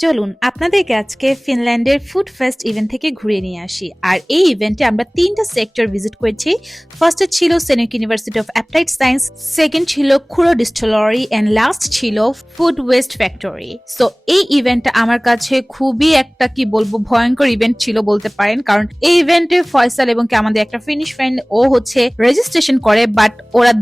চলুন আপনাদেরকে আজকে ফিনল্যান্ডের ফুড ফেস্ট ইভেন্ট থেকে ঘুরিয়ে নিয়ে আসি। আর এই ইভেন্টে আমরা তিনটা সেক্টর ভিজিট করেছি। ফার্স্টে ছিল সেনেক university of applied science second ছিল খুড়ো ডিস্টিলারি অ্যান্ড লাস্ট ছিল ফুড ওয়েস্ট ফ্যাক্টরি সো এই ইভেন্টটা আমার কাছে খুবই একটা, কি বলব, ভয়ঙ্কর ইভেন্ট ছিল বলতে পারেন। কারণ এই ইভেন্টে ফয়সাল এবং কি আমাদের একটা ফিনিশ ফ্রেন্ড ও হচ্ছে রেজিস্ট্রেশন করে বাট ওরা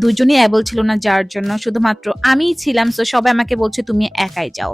দুজনই অ্যাবল ছিল না যাওয়ার জন্য, শুধুমাত্র আমিই ছিলাম সো সবাই আমাকে বলছে, তুমি একাই যাও।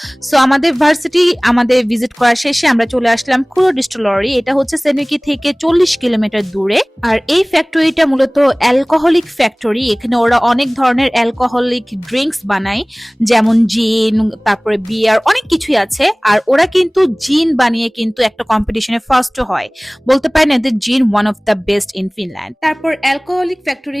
সো আমাদের ভার্সিটি আমাদের ভিজিট করা শেষে আমরা চলে আসলাম খুড়ো ডিস্টিলারি এটা হচ্ছে সেনুকি থেকে চল্লিশ কিলোমিটার দূরে। আর এই ফ্যাক্টরিটা মূলত অ্যালকোহলিক ফ্যাক্টরি এখানে ওরা অনেক ধরনের অ্যালকোহলিক ড্রিঙ্কস বানায়, যেমন জিন তারপরে বিয়ার অনেক কিছুই আছে। আর ওরা কিন্তু জিন বানিয়ে কিন্তু একটা কম্পিটিশনে ফার্স্ট হয়। বলতে পারেন এদের gin one of the best in Finland তারপর অ্যালকোহলিক ফ্যাক্টরি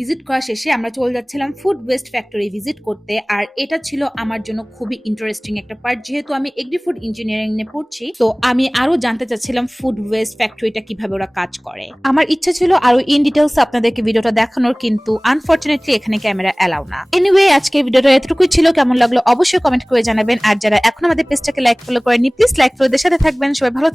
ভিজিট করা শেষে আমরা চলে যাচ্ছিলাম ফুড ওয়েস্ট ফ্যাক্টরি ভিজিট করতে। আর এটা ছিল আমার জন্য খুবই ইন্টারেস্টিং একটা পার্ট যেহেতু আমি এগ্রি ফুড ইঞ্জিনিয়ারিং নিয়ে পড়ছি, তো আমি আরও জানতে চাচ্ছিলাম ফুড ওয়েস্ট ফ্যাক্টরিটা কীভাবে ওরা কাজ করে। আমার ইচ্ছা ছিল আরও ইন ডিটেলস আপনাদেরকে ভিডিওটা দেখানোর, কিন্তু আনফরচুনেটলি এখানে ক্যামেরা অ্যালাউ না। এনিওয়ে আজকে ভিডিওটা এতটুকুই ছিল। কেমন লাগল অবশ্যই কমেন্ট করে জানাবেন। আর যারা এখন আমাদের পেজটাকে লাইক ফলো করেনি প্লিজ লাইক ফলোদের সাথে থাকবেন। সবাই ভালো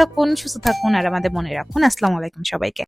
থাকুন, সুস্থ থাকুন, আর আমাদের মনে রাখুন। আসসালামু আলাইকুম সবাইকে।